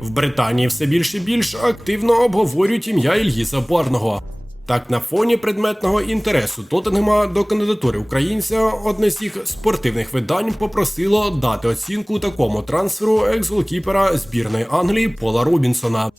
В Британії все більше і більш активно обговорюють ім'я Ільї Забарного. Так, на фоні предметного інтересу Тоттенгема до кандидатури українця одне з їх спортивних видань попросило дати оцінку такому трансферу екс-голкіпера збірної Англії Пола Робінсона.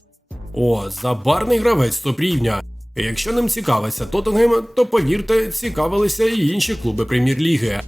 О, забарний гравець топ рівня. Якщо ним цікавиться Тоттенгем, то повірте, цікавилися і інші клуби прем'єр-ліги.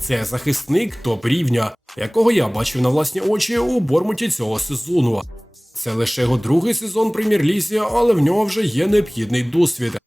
Це захисник топ рівня, якого я бачив на власні очі у Бормуті цього сезону. Це лише його другий сезон прем'єр-лізі, але в нього вже є необхідний досвід.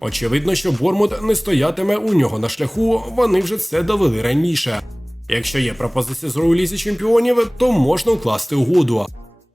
Очевидно, що Бормут не стоятиме у нього на шляху, вони вже це довели раніше. Якщо є пропозиція з у чемпіонів, то можна укласти угоду.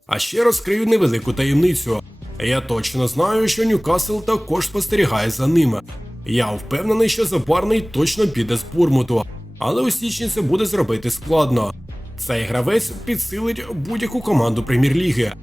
А ще розкрию невелику таємницю. Я точно знаю, що Ньюкасл також спостерігає за ними. Я впевнений, що Забарний точно піде з Бурмуту, але у січні це буде зробити складно. Цей гравець підсилить будь-яку команду прем'єр-ліги.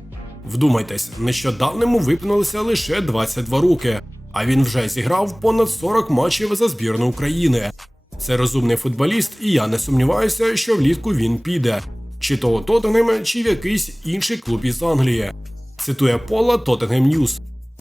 Вдумайтесь, нещодавно йому виповнилося лише 22 роки, а він вже зіграв понад 40 матчів за збірну України. Це розумний футболіст, і я не сумніваюся, що влітку він піде. Чи то у Тоттенгем, чи в якийсь інший клуб із Англії. Цитує Пола Тоттенгем Ньюс.